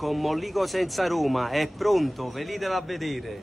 con Mollico senza Roma è pronto, venitela a vedere.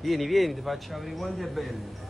Vieni, vieni, ti faccio vedere quanto è bello.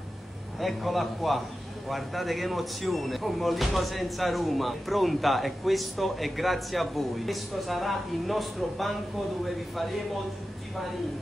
Eccola qua, guardate che emozione, con Mollico senza Roma, pronta e questo è grazie a voi. Questo sarà il nostro banco dove vi faremo tutti i panini.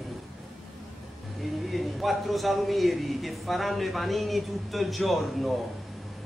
Vieni, vieni. Quattro salumieri che faranno i panini tutto il giorno.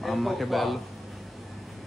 Mamma, Ecco che qua. bello.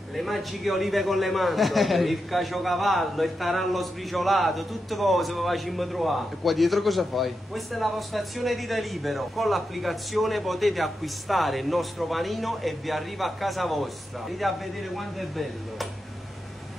Le magiche olive con le mandorle, il caciocavallo, il tarallo sbriciolato, tutte cose che facciamo trovare. E qua dietro cosa fai? Questa è la postazione di Delibero. Con l'applicazione potete acquistare il nostro panino e vi arriva a casa vostra. Venite a vedere quanto è bello.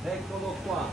Eccolo qua.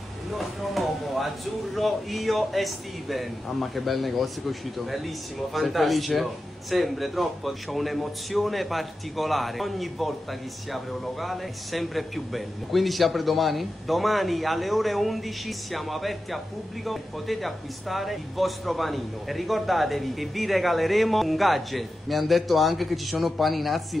Il nostro logo azzurro, io e Steven. Mamma che bel negozio che è uscito. Bellissimo, Sei fantastico. felice? Sempre troppo, c'ho un'emozione particolare. Ogni volta che si apre un locale è sempre più bello. Quindi si apre domani? Domani alle ore 11 siamo aperti al pubblico e potete acquistare il vostro panino. E ricordatevi che vi regaleremo un gadget. Mi hanno detto anche che ci sono paninazzi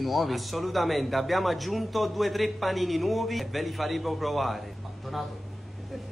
nuovi. Assolutamente, abbiamo aggiunto due o tre panini nuovi e ve li faremo provare. Ma Donato,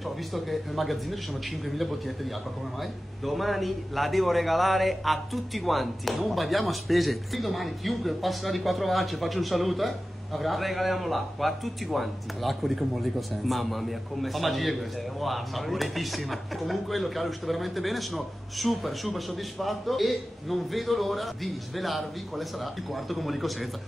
ho visto che nel magazzino ci sono 5.000 bottigliette di acqua, come mai? Domani la devo regalare a tutti quanti. Non badiamo a spese. Qui domani chiunque passerà di quattro facce, faccio un saluto, eh, avrà Regaliamo l'acqua a tutti quanti. l'acqua di Comollico senza. Mamma mia, come Fa sta- magia questa. Eh, guarda, Saporitissima. Comunque il locale è uscito veramente bene, sono super super soddisfatto e non vedo l'ora di svelarvi quale sarà il quarto Comolico senza.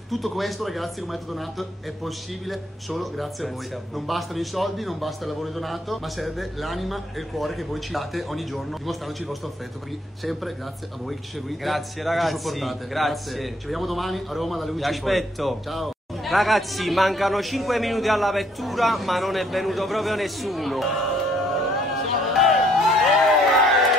Tutto questo ragazzi, come ha detto Donato, è possibile solo grazie, a, Grazie voi. a voi. Non bastano i soldi, non basta il lavoro di Donato, ma serve l'anima e il cuore che voi ci date ogni giorno, dimostrandoci il vostro affetto. Quindi sempre grazie a voi che ci seguite. Grazie, e ci ragazzi, supportate. grazie. Ci vediamo domani a Roma dalle 11 Vi aspetto. Ciao. Ragazzi, mancano 5 minuti alla vettura, ma non è venuto proprio nessuno.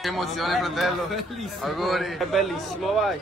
Che emozione fratello. Bellissimo. Auguri. È bellissimo, vai.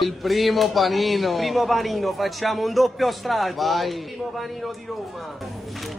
Il primo panino. Primo panino, facciamo un doppio strato. Vai. Primo panino di Roma.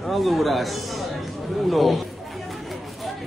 Allora, uno.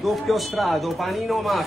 Doppio strato, panino Max.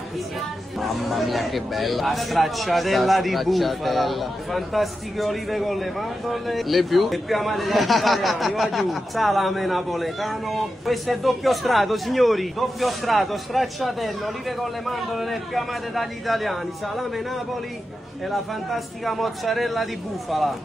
Mamma mia che bella. La stracciatella Sta di stracciatella. bufala. Fantastiche olive con le mandorle. Le più? Le più amate dagli italiani, va giù. Salame napoletano. Questo è doppio strato, signori. Doppio strato, stracciatello, olive con le mandorle, le più amate dagli italiani. Salame Napoli e la fantastica mozzarella di bufala.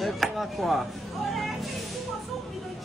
Eccola qua.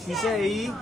Ci sei?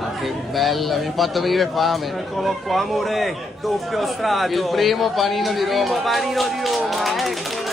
Ma che bella, mi ha fatto venire fame. Eccolo qua, amore. Doppio strato. Il primo panino di Il primo Roma. panino di Roma, eccolo.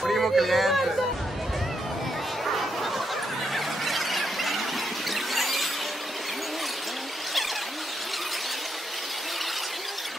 Primo cliente.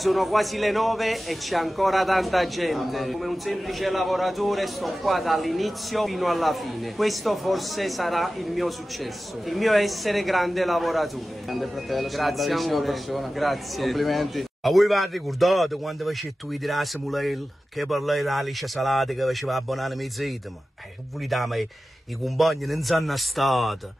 Sono quasi le 9 e c'è ancora tanta gente. Come un semplice lavoratore sto qua dall'inizio fino alla fine. Questo forse sarà il mio successo, il mio essere grande lavoratore. Grande fratello, sei una Grazie bravissima amore. persona. Grazie. Complimenti. A voi vi ricordate quando facete i video a Samuel che per lei la liscia salata che faceva abbonare mezz'ita ma eh, volete ma i, i compagni non sanno stata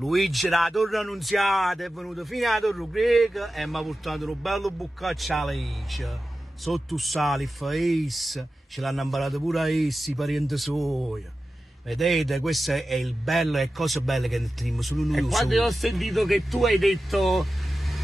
Luigi da torre annunziata è venuto fino alla torre greca e mi ha portato un bello boccaccio alla liscia sotto il faes ce l'hanno imparato pure a essi i parenti suoi vedete questo è il bello e cose belle che ne teniamo solo noi E quando io soli. ho sentito che tu hai detto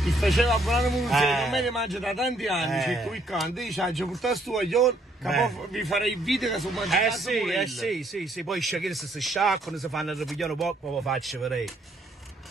ti faceva buona musica, Eh. non me ne mangio da tanti anni, Eh. qui canti, dici, ah, già portato sto io, poi vi farei video che sono Eh sì, eh sì, sì, sì, poi scegliere se si sciacquano, se fanno ripigliare un po', come faccio vedere.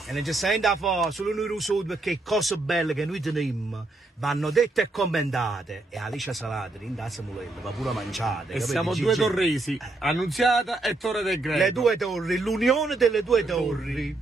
E non c'è sempre da fare, solo noi so perché cose belle che noi teniamo vanno dette e commentate. E Alicia Salata, in da Samuele, va pure mangiate. E capito? siamo due torresi, Annunziata e Torre del Greco. Le due torri, l'unione delle due torri.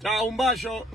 Ciao, un bacio.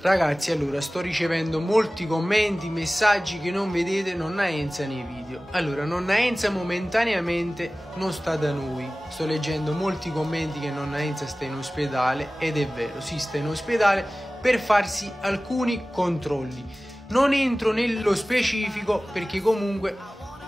Ragazzi, allora sto ricevendo molti commenti, messaggi che non vedete Nonna Enza nei video. Allora, Nonna Enza momentaneamente non sta da noi. Sto leggendo molti commenti che Nonna Enza sta in ospedale ed è vero, si sta in ospedale per farsi alcuni controlli. Non entro nello specifico perché comunque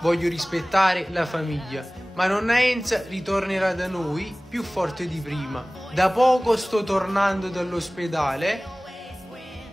voglio rispettare la famiglia. Ma nonna Enza ritornerà da noi più forte di prima. Da poco sto tornando dall'ospedale.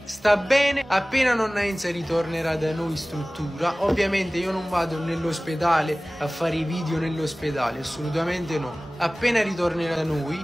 Sta bene, appena nonna Enza ritornerà da noi in struttura, ovviamente io non vado nell'ospedale a fare i video nell'ospedale, assolutamente no. Appena ritornerà da noi,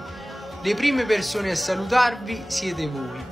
le prime persone a salutarvi siete voi.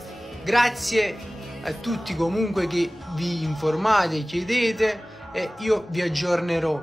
Grazie a tutti comunque che vi informate, chiedete e io vi aggiornerò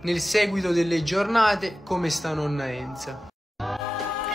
nel seguito delle giornate come sta nonna Enza.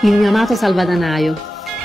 Il mio amato salvadanaio,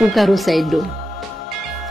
un carosello.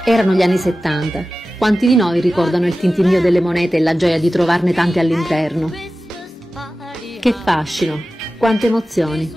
Erano gli anni 70. Quanti di noi ricordano il tintinnio delle monete e la gioia di trovarne tante all'interno? Che fascino, quante emozioni.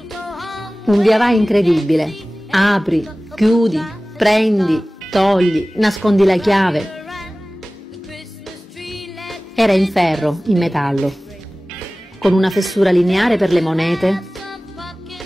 Un via vai incredibile. Apri, chiudi, prendi, togli, nascondi la chiave. Era in ferro, in metallo, con una fessura lineare per le monete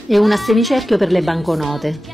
e una semicerchio per le banconote.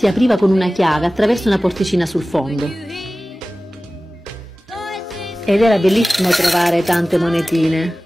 Si apriva con una chiave attraverso una porticina sul fondo. Ed era bellissimo trovare tante monetine.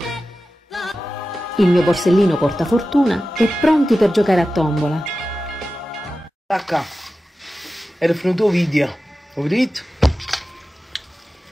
Il mio borsellino porta fortuna e pronti per giocare a tombola. Tacca, era finito video, ho vedete?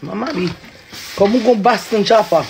Mamma mia, comunque basta non ce la fa.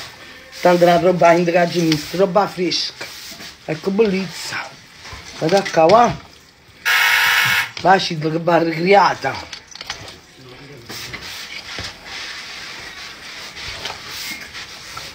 Tanto la roba in roba fresca. Ecco bellezza. Guarda qua. L'acido che va ricreata.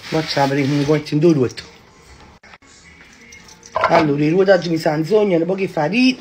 Facciamo vedere come quanti in due ruote. Allora, i ruoti oggi mi sanno sognano pochi farina.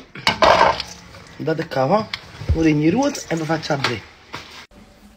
Andate qua, va? Ora i ruoti e vi faccio aprire.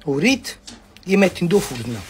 Ora, li metto in due forno.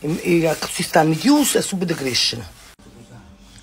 E, e così stanno chiusi e subito crescono.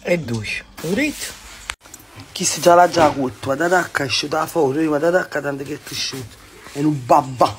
E due. Ora, chi si già l'ha già cotto, guardate a cresciuta fuori, guardate a tanto che è cresciuto. È un babba.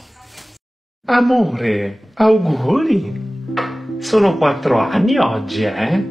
Amore, auguri! Sono quattro anni oggi, eh?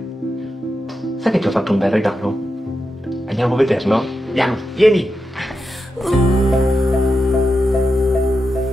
Sai che ti ho fatto un bel regalo? Andiamo a vederlo? Andiamo, vieni!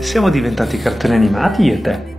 Siamo diventati cartoni animati io e te.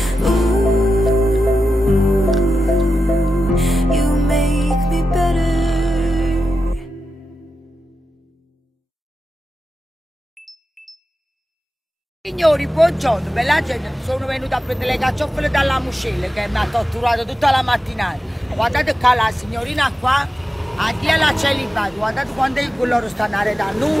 Signori, buongiorno, bella gente, sono venuta a prendere le carciofole dalla muscella che mi ha torturato tutta la mattinata. Guardate qua la signorina qua, addio alla celibato, guardate quando loro stanno arredando. Uh!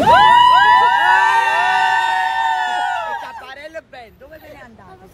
Tapparello bello, dove ve ne andate?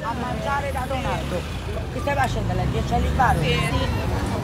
A mangiare da Donato. Che stai facendo? La zia celibato? Sì.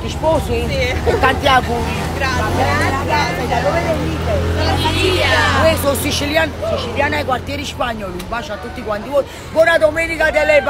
Ti sposi? Sì. E tanti auguri. Grazie. Da dove venite? Sicilia. Noi sono siciliani, siciliani ai quartieri spagnoli. Un bacio a tutti quanti voi. Buona domenica delle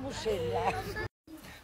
muscella.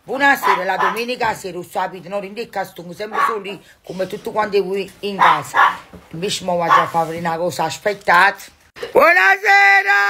Buonasera, la domenica sera ho sapito, non in costume, sempre soli come tutti quanti voi in casa. Invece mi vado a fare una cosa, aspettate. Buonasera!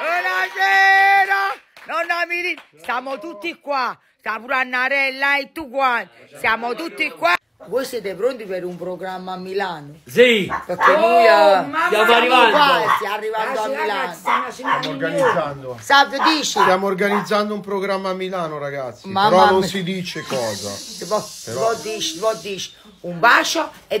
Buonasera! Nonna Miri, siamo tutti qua. Sta pure Annarella e tu qua. Siamo tutti qua. Voi siete pronti per un programma a Milano? Sì, Perché noi eh, stiamo arrivando. quasi arrivando a Milano. Stiamo organizzando. Salve, dici? Stiamo organizzando un programma a Milano, ragazzi. Mamma però non mia. si dice cosa. Si può, Però- dici, dici. Un bacio e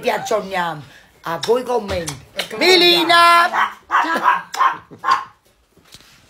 ti aggiorniamo. A voi commenti. Melina!